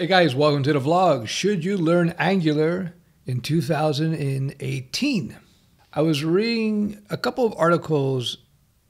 Hey guys, welcome to the vlog. Should you learn Angular in 2018? I was reading a couple of articles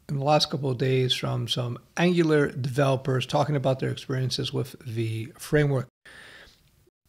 in the last couple of days from some Angular developers talking about their experiences with the framework.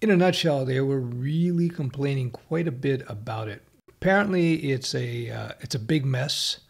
In a nutshell, they were really complaining quite a bit about it. Apparently, it's a uh, it's a big mess.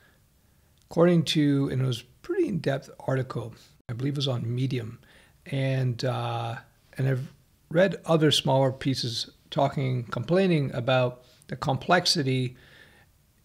According to, and it was pretty in-depth article, I believe it was on Medium, and uh, and I've read other smaller pieces talking, complaining about the complexity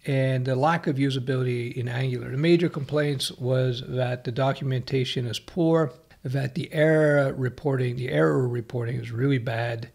and the lack of usability in Angular. The major complaints was that the documentation is poor, that the error reporting, the error reporting is really bad,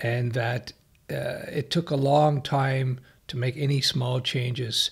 and that uh, it took a long time to make any small changes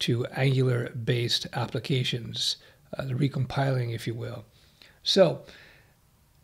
to Angular-based applications, uh, the recompiling, if you will. So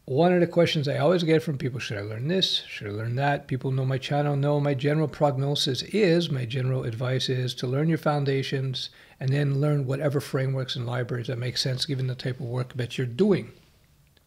one of the questions I always get from people should I learn this? Should I learn that? People know my channel, know my general prognosis is, my general advice is to learn your foundations and then learn whatever frameworks and libraries that make sense given the type of work that you're doing.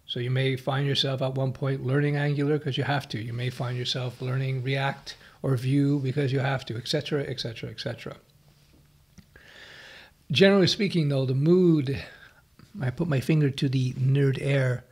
So you may find yourself at one point learning Angular because you have to. You may find yourself learning React or Vue because you have to, etc., etc., etc. Generally speaking, though, the mood, I put my finger to the nerd air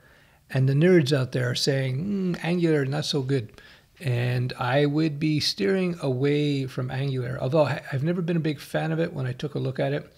and the nerds out there are saying mm, Angular not so good, and I would be steering away from Angular. Although I've never been a big fan of it when I took a look at it,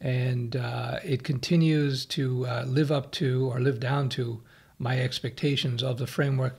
and uh, it continues to uh, live up to or live down to my expectations of the framework.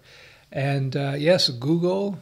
And uh, yes, Google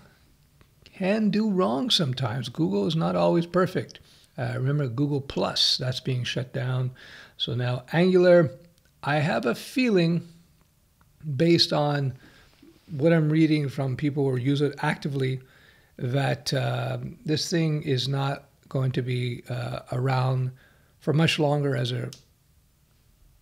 can do wrong sometimes. Google is not always perfect. Uh, remember Google Plus, that's being shut down. So now Angular, I have a feeling based on what I'm reading from people who use it actively, that uh, this thing is not going to be uh, around for much longer as a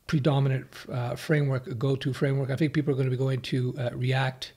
predominant uh, framework, a go-to framework. I think people are going to be going to uh, React,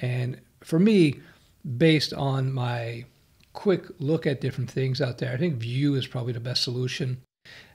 and for me, based on my quick look at different things out there, I think Vue is probably the best solution.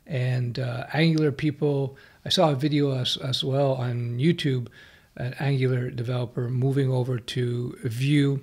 And uh, Angular people, I saw a video as, as well on YouTube an Angular developer moving over to Vue.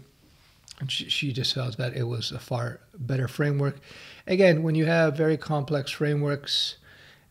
And she, just felt that it was a far better framework. Again, when you have very complex frameworks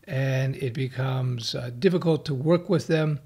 and it becomes uh, difficult to work with them,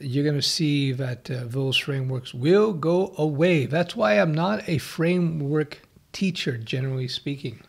you're going to see that uh, those frameworks will go away. That's why I'm not a framework teacher, generally speaking.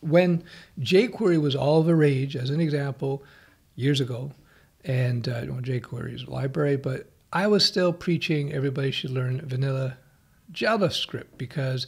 When jQuery was all the rage, as an example, years ago, and uh, well, jQuery's library, but I was still preaching everybody should learn vanilla JavaScript because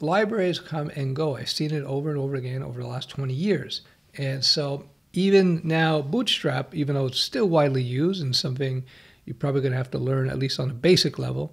libraries come and go. I've seen it over and over again over the last 20 years. And so even now, Bootstrap, even though it's still widely used and something you're probably going to have to learn at least on a basic level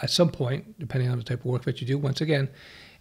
at some point, depending on the type of work that you do. Once again,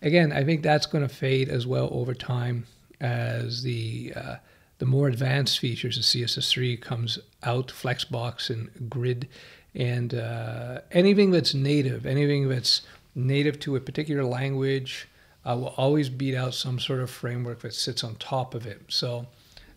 again, I think that's going to fade as well over time as the uh, the more advanced features of CSS3 comes out, Flexbox and Grid, and uh, anything that's native, anything that's native to a particular language uh, will always beat out some sort of framework that sits on top of it. So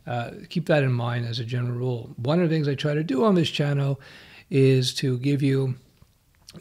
uh, keep that in mind as a general rule. One of the things I try to do on this channel is to give you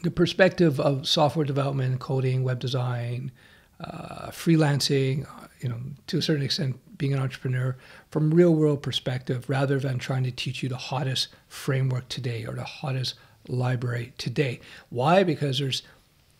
the perspective of software development, coding, web design, uh, freelancing, you know, to a certain extent, being an entrepreneur from real world perspective, rather than trying to teach you the hottest framework today or the hottest library today. Why? Because there's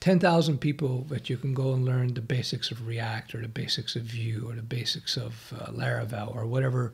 10,000 people that you can go and learn the basics of React or the basics of Vue or the basics of uh, Laravel or whatever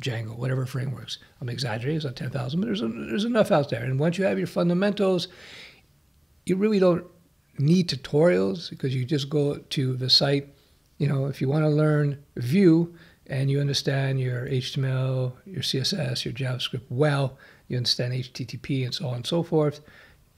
Django, whatever frameworks. I'm exaggerating, it's not 10,000, but there's, a, there's enough out there. And once you have your fundamentals, you really don't need tutorials because you just go to the site you know, if you want to learn Vue and you understand your HTML, your CSS, your JavaScript well, you understand HTTP and so on and so forth,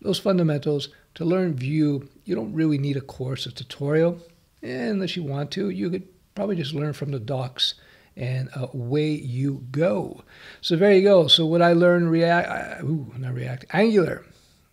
those fundamentals, to learn Vue, you don't really need a course, a tutorial. And unless you want to, you could probably just learn from the docs and away you go. So there you go. So what I learned React, ooh, not React, Angular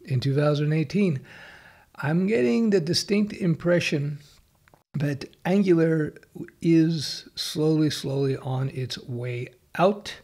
in 2018, I'm getting the distinct impression that Angular is slowly, slowly on its way out.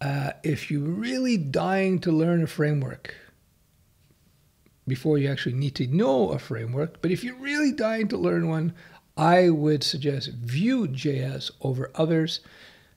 Uh, if you're really dying to learn a framework, before you actually need to know a framework. But if you're really dying to learn one, I would suggest Vue.js over others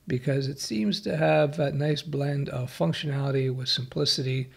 because it seems to have a nice blend of functionality with simplicity.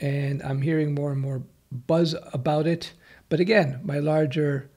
And I'm hearing more and more buzz about it. But again, my larger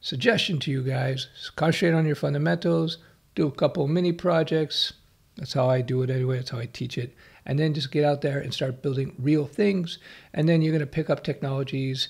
suggestion to you guys is concentrate on your fundamentals, do a couple mini projects. That's how I do it anyway, that's how I teach it. And then just get out there and start building real things. And then you're going to pick up technologies,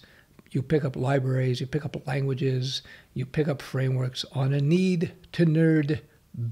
you pick up libraries, you pick up languages, you pick up frameworks on a need to nerd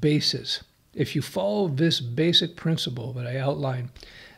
basis. If you follow this basic principle that I outline,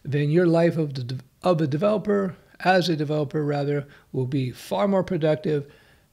then your life of the of a developer as a developer rather will be far more productive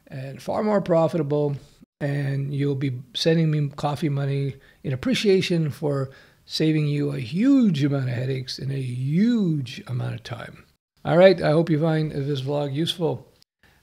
and far more profitable and you'll be sending me coffee money in appreciation for saving you a huge amount of headaches in a huge amount of time. All right, I hope you find this vlog useful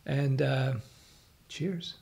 and uh, cheers.